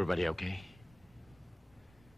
everybody okay?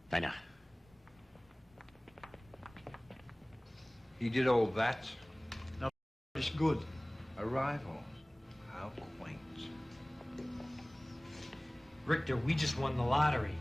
Tayo na. He did all that. No, it's good. Arrival. How quaint. Richter, we just won the lottery.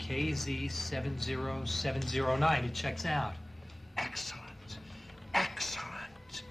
KZ70709. It checks out. Excellent. Excellent.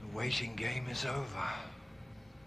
The waiting game is over.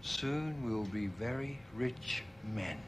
Soon we'll be very rich men.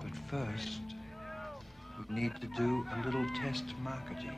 But first, we need to do a little test marketing.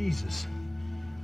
Jesus.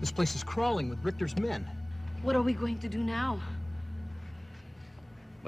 This place is crawling with Richter's men. What are we going to do now?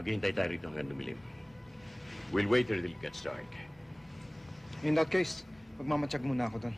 Maghihintay tayo rito hanggang dumilim. We'll wait till it gets dark. In that case, magmamatsyag muna ako doon.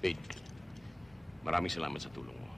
Pete, maraming salamat sa tulong mo.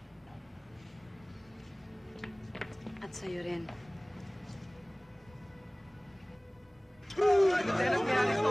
At sa'yo rin. Kailangan ko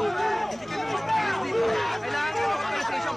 ng station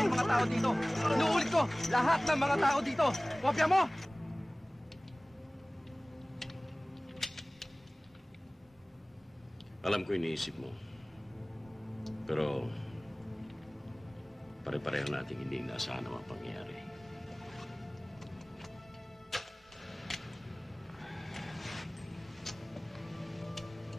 yung mga tao dito. Inuulit ko, lahat ng mga tao dito. Kopya mo! Alam ko iniisip mo. Pero, pare-pareho nating hindi inaasahan ang pangyayari.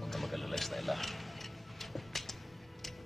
Huwag ka mag-alala, Stella.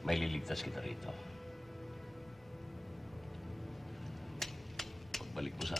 May liligtas kita rito.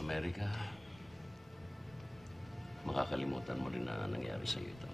Amerika, makakalimutan mo rin na nangyari sa iyo ito.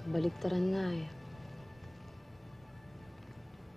Kabaliktaran nga eh.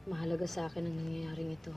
Mahalaga sa akin ang nangyayaring ito.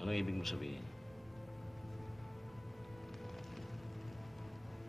Ano ibig mo sabihin?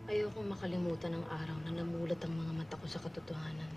Ayokong makalimutan ang araw na namulat ang mga mata ko sa katotohanan.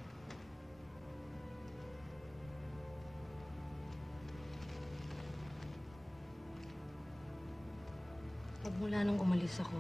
Pagmula nung umalis ako,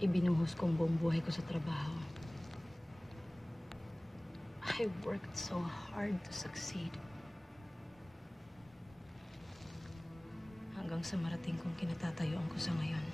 ibinuhos ko ang buong buhay ko sa trabaho. I worked so hard to succeed. Hanggang sa marating kong kinatatayuan ko sa ngayon.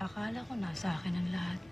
Akala ko nasa akin ang lahat.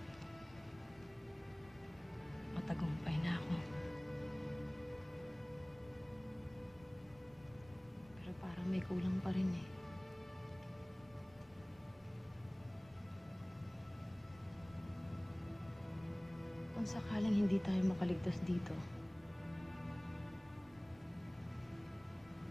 Makaligtas dito,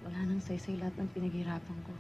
wala nang saysay lahat ng pinaghirapan ko.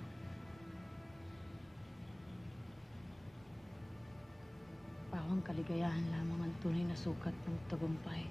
Pawang kaligayahan lamang ang tunay na sukat ng tagumpay.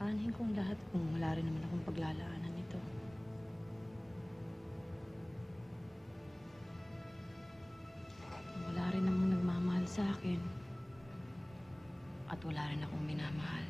Aanhin kong lahat kung wala rin naman akong paglalaanan nito. Sa akin. At wala rin akong minamahal.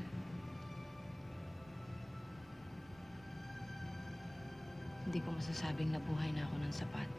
Hindi ko masasabing nabuhay na ako ng sapat.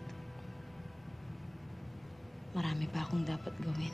Marami pa akong dapat gawin.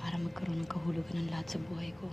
Para magkaroon ng kahulugan ng lahat sa buhay ko.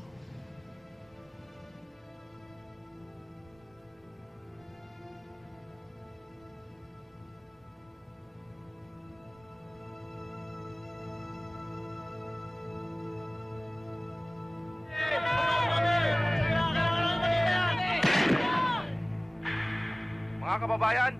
Kababayan,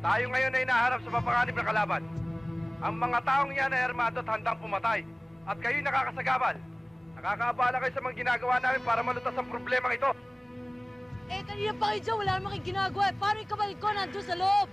tayo ngayon ay naharap sa papanganib na kalaban. Ang mga taong yan ay armado at handang pumatay. At kayo'y nakakasagabal. Nakakaabala kayo sa mga ginagawa namin para malutas ang problema ito. Eh, kanina pa kayo dyan, wala naman kayong ginagawa. eh. Paano yung kabalik ko nandun sa loob?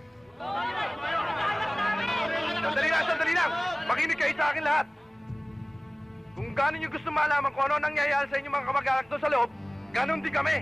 Sandali lang, sandali lang! Makinig kayo sa akin lahat! Kung gano'n yung gusto malaman kung ano ang nangyayari sa inyong mga kamag-anak doon sa loob, gano'n din kami.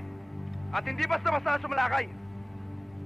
At hindi basta-basta sumalakay.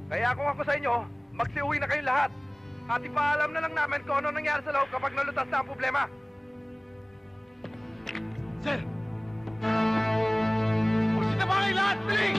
Kaya kung ako sa inyo, magsiuwi na kayong lahat. At ipaalam na lang namin kung ano nangyari sa loob kapag nalutas na ang problema. Sir! Magsita ba kayo lahat? Biling!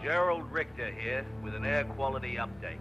Gerald Richter here with an air quality update.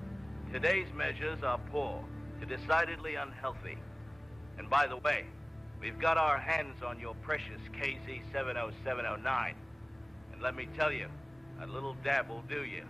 Today's measures are poor to decidedly unhealthy. And by the way, we've got our hands on your precious KZ-70709. And let me tell you, a little dab will do you.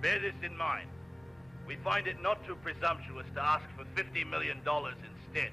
Bear this in mind. We find it not too presumptuous to ask for $50 million instead.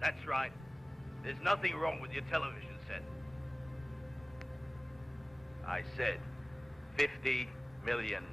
That's right. There's nothing wrong with your television set. I said $50 million.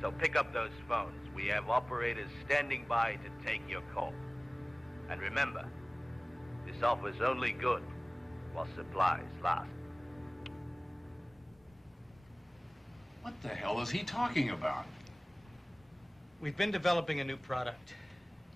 So pick up those phones. We have operators standing by to take your call. And remember, this offer's only good while supplies last. What the hell is he talking about? We've been developing a new product,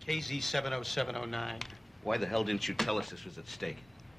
KZ-70709. Why the hell didn't you tell us this was at stake?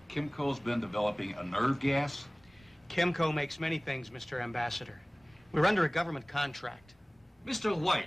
Kimco's been developing a nerve gas? Kimco makes many things, Mr. Ambassador. We're under a government contract. Mr. White,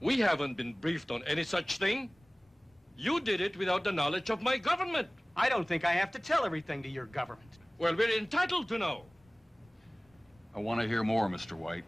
we haven't been briefed on any such thing. You did it without the knowledge of my government. I don't think I have to tell everything to your government. Well, we're entitled to know. I want to hear more, Mr. White.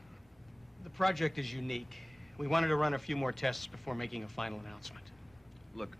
The project is unique. We wanted to run a few more tests before making a final announcement. Look,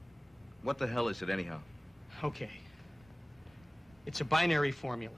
what the hell is it anyhow? Okay. It's a binary formula.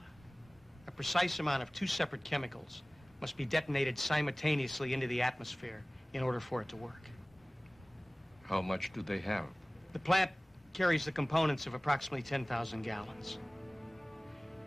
A precise amount of two separate chemicals must be detonated simultaneously into the atmosphere in order for it to work. How much do they have? The plant carries the components of approximately 10,000 gallons.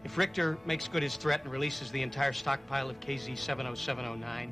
If Richter makes good his threat and releases the entire stockpile of KZ-70709,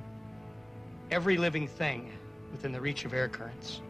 every living thing within the reach of air currents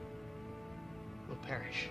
will perish.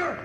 Major!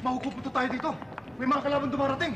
Mahukupunta tayo dito. May mga kalaban dumarating.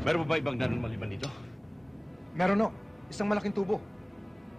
Meron ba ibang nanon maliban dito? Meron no. Isang malaking tubo.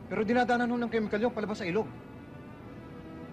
Pero dinadanan ho ng chemical yung palabas sa ilog.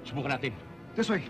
Subukan natin. This way.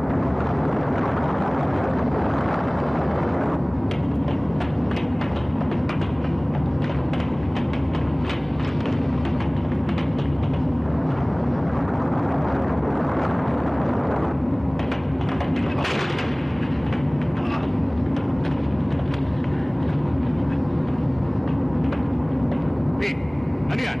Ano yan?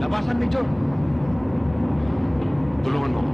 Labasan, Major. Tulungan mo ko.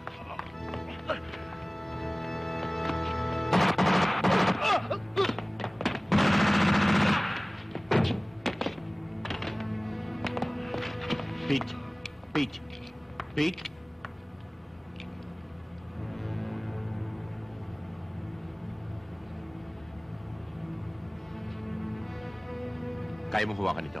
Kaya mo hawakan ito.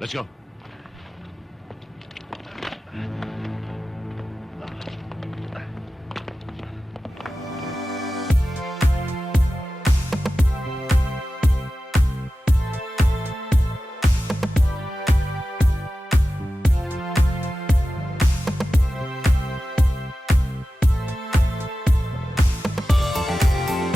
Let's go.